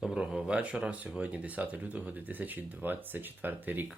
Доброго вечора. Сьогодні 10 лютого 2024 рік.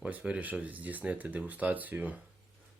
Ось вирішив здійснити дегустацію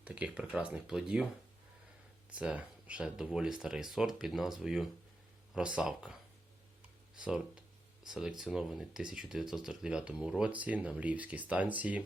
таких прекрасних плодів. Це ще доволі старий сорт під назвою Росавка. Сорт селекціонований в 1949 році на Мліївській станції.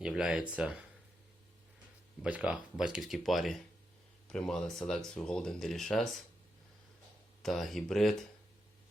Являється батька, батьківській парі приймали селекцію Golden Delicious та гібрид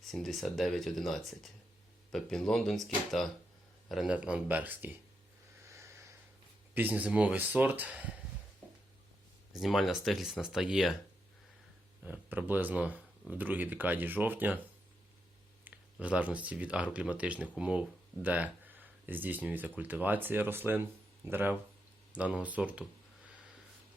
7911 Пепін Лондонський та Ренет Ландбергський. Пізньозимовий сорт. Знімальна стиглість настає е, приблизно в другій декаді жовтня, в залежності від агрокліматичних умов, де здійснюється культивація рослин дерев даного сорту.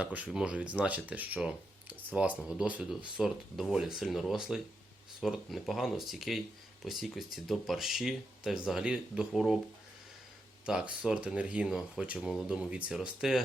Також можу відзначити, що з власного досвіду сорт доволі сильно рослий, сорт непогано стійкий по стійкості до парші та взагалі до хвороб. Так, сорт енергійно хоче в молодому віці рости,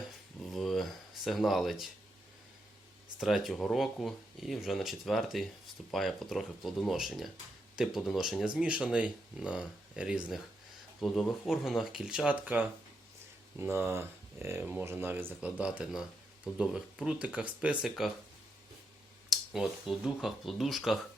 в сигналить з третього року і вже на четвертий вступає потрохи в плодоношення. Тип плодоношення змішаний на різних плодових органах, кільчатка, на, е, може навіть закладати на плодових прутиках, списиках, от, плодухах, плодушках.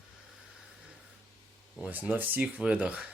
Ось на всіх видах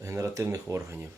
генеративних органів.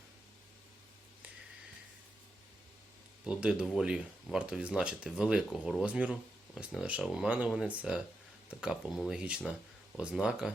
Плоди доволі варто відзначити великого розміру. Ось не лише у мене вони, це така помологічна ознака.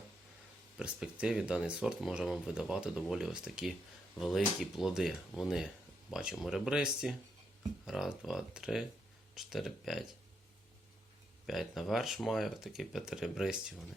В перспективі даний сорт може вам видавати доволі ось такі великі плоди. Вони бачимо ребристі. Раз, два, три, чотири, п'ять. П'ять на верш маю, такі п'ятиребристі вони.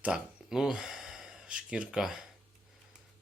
Так, ну, шкірка.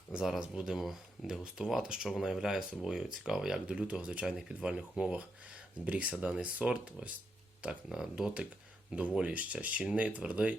Зараз будемо дегустувати, що вона являє собою. Цікаво, як до лютого в звичайних підвальних умовах зберігся даний сорт. Ось так на дотик доволі ще щільний, твердий.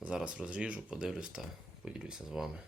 Зараз розріжу, подивлюсь та поділюся з вами.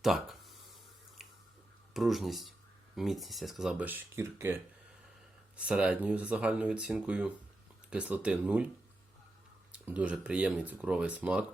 Так. Пружність, міцність, я сказав би, шкірки середньою за загальною оцінкою. Кислоти 0. Дуже приємний цукровий смак.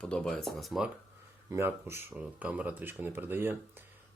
Подобається на смак. М'якуш е, камера трішки не передає.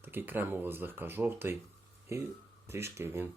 Такий кремово злегка жовтий. І трішки він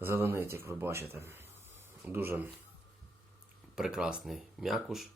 зеленить, як ви бачите. Дуже прекрасний м'якуш.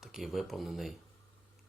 Такий виповнений,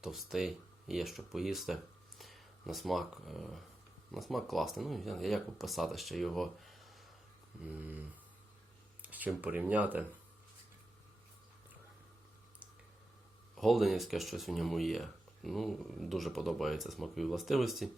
товстий, є що поїсти. На смак, е, на смак класний. Ну, як описати ще його, з чим порівняти. Голденівське щось в ньому є. Ну, дуже подобаються смакові властивості.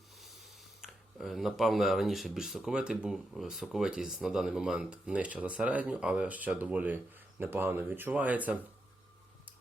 Е, Напевне, раніше більш соковитий був. Е, Соковитість на даний момент нижча за середню, але ще доволі непогано відчувається.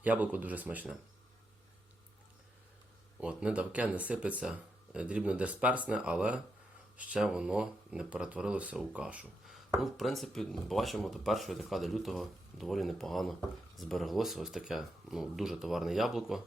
Яблуко дуже смачне. От, не давке, не сипеться, е, дрібно дисперсне, але ще воно не перетворилося у кашу. Ну, в принципі, бачимо, до першої декади лютого доволі непогано збереглося ось таке ну, дуже товарне яблуко.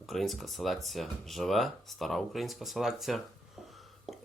Українська селекція живе, стара українська селекція.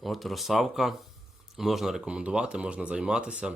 От росавка. Можна рекомендувати, можна займатися.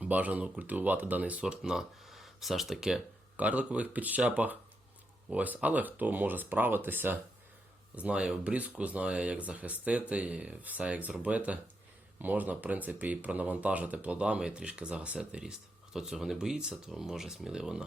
Бажано культивувати даний сорт на все ж таки карликових підщепах. Ось, але хто може справитися, знає обрізку, знає, як захистити, все як зробити. Можна, в принципі, і пронавантажити плодами і трішки загасити ріст. Хто цього не боїться, то може сміливо на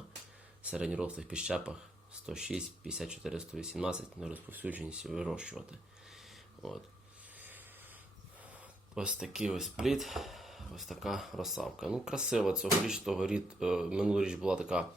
середньорослих підщепах 106, 54, 118 на розповсюдженістю вирощувати. От. Ось такий ось плід, ось така розсавка. Ну, красиво, цьогоріч того рід, е, минулоріч була така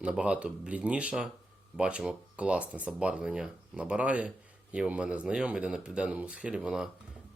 набагато блідніша. Бачимо, класне забарвлення набирає. Є у мене знайомий, де на південному схилі вона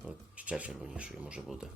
от, ще червонішою може бути.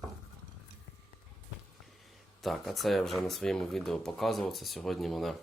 Так, а це я вже на своєму відео показував. Це сьогодні мене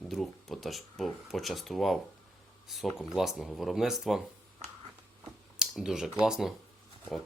друг почастував соком власного виробництва. Дуже класно. От,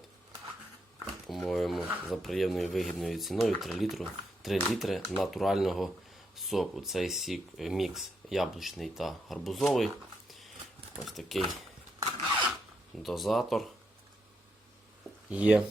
по-моєму, за приємною вигідною ціною 3 літри, 3 літри натурального соку. Цей сік е, мікс яблучний та гарбузовий. Ось такий дозатор. є.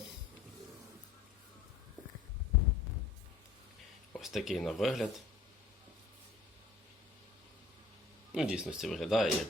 Ось такий на вигляд. Ну, в дійсності виглядає як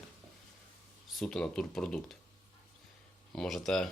суто натурпродукт. Можете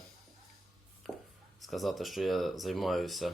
сказати, що я займаюся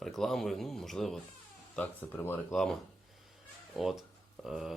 рекламою. Ну, можливо, так, це пряма реклама. От. Е,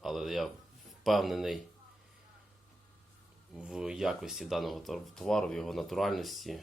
але я впевнений в якості даного товару, в його натуральності.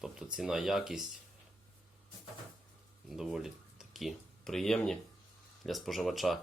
Тобто ціна, якість доволі такі приємні для споживача.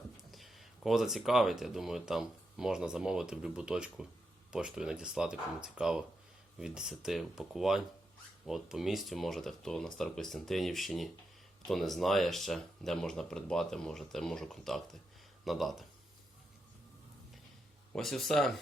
Кого зацікавить, я думаю, там можна замовити в будь-яку точку, поштою надіслати, кому цікаво, від 10 упакувань. От по місцю можете, хто на Старокостянтинівщині, хто не знає ще, де можна придбати, можете, можу контакти надати. Ось і все.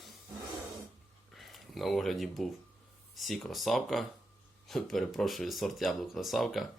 На огляді був сік росавка. Перепрошую, сорт яблук росавка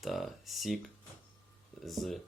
та сік з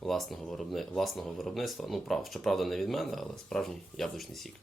власного, виробни... власного виробництва. Ну, прав, щоправда, не від мене, але справжній яблучний сік.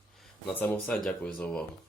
На цьому все. Дякую за увагу.